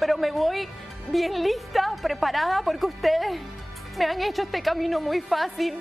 pero me voy bien lista, preparada, porque ustedes me han hecho este camino muy fácil.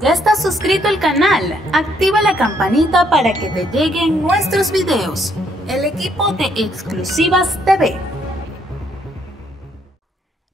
¿Ya estás suscrito al canal? Activa la campanita para que te lleguen nuestros videos. El equipo de Exclusivas TV.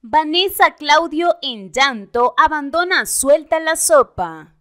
Vanessa Claudio en llanto abandona suelta la sopa.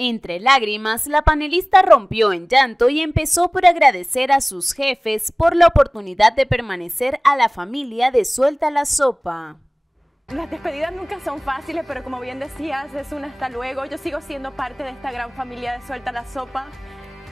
Entre lágrimas, la panelista rompió en llanto y empezó por agradecer a sus jefes por la oportunidad de permanecer a la familia de Suelta la Sopa. Las despedidas nunca son fáciles, pero como bien decías, es un hasta luego. Yo sigo siendo parte de esta gran familia de Suelta la Sopa.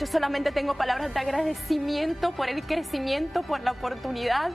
Yo solamente tengo palabras de agradecimiento por el crecimiento, por la oportunidad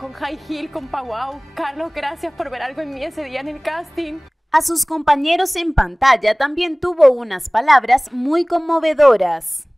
con High Hill, con Powwow. Carlos, gracias por ver algo en mí ese día en el casting. A sus compañeros en pantalla también tuvo unas palabras muy conmovedoras.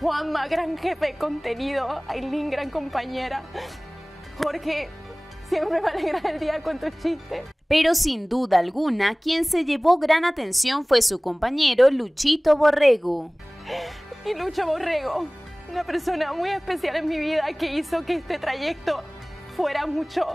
Juanma, gran jefe de contenido. Aileen, gran compañera. Jorge, siempre me alegra el día con tus chistes. Pero sin duda alguna, quien se llevó gran atención fue su compañero Luchito Borrego. Y Lucho Borrego, una persona muy especial en mi vida que hizo que este trayecto fuera mucho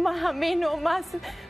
más ameno, más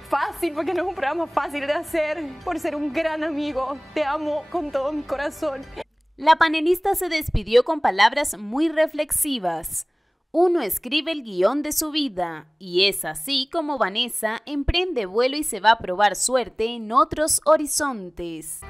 fácil, porque no es un programa fácil de hacer, por ser un gran amigo. Te amo con todo mi corazón. La panelista se despidió con palabras muy reflexivas. Uno escribe el guion de su vida y es así como Vanessa emprende vuelo y se va a probar suerte en otros horizontes.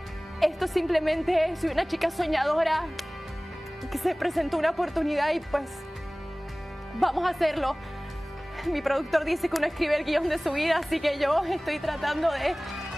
Esto simplemente soy una chica soñadora que se presentó una oportunidad y pues vamos a hacerlo mi productor dice que uno escribe el guion de su vida, así que yo estoy tratando de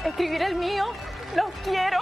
escribir el mío. Los quiero.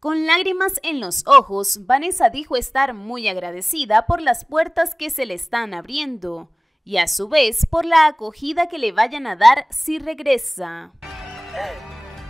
Con lágrimas en los ojos, Vanessa dijo estar muy agradecida por las puertas que se le están abriendo y a su vez por la acogida que le vayan a dar si regresa.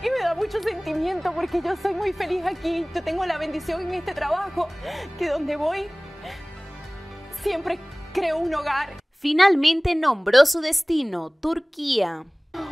Y me da mucho sentimiento porque yo soy muy feliz aquí, yo tengo la bendición en este trabajo, que donde voy siempre creo un hogar. Finalmente nombró su destino, Turquía.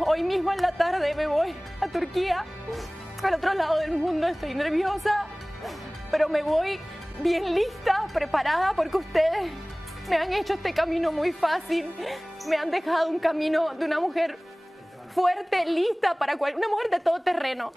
Hoy mismo en la tarde me voy a Turquía, al otro lado del mundo. Estoy nerviosa, pero me voy bien lista, preparada, porque ustedes me han hecho este camino muy fácil. Me han dejado un camino de una mujer fuerte, lista para cualquier, una mujer de todo terreno.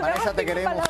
Vanessa, te queremos.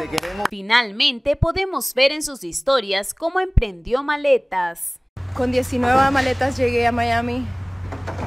te queremos. Finalmente podemos ver en sus historias cómo emprendió maletas. Con 19 maletas llegué a Miami,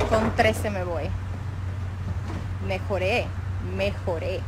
con 13 me voy. Mejoré, mejoré.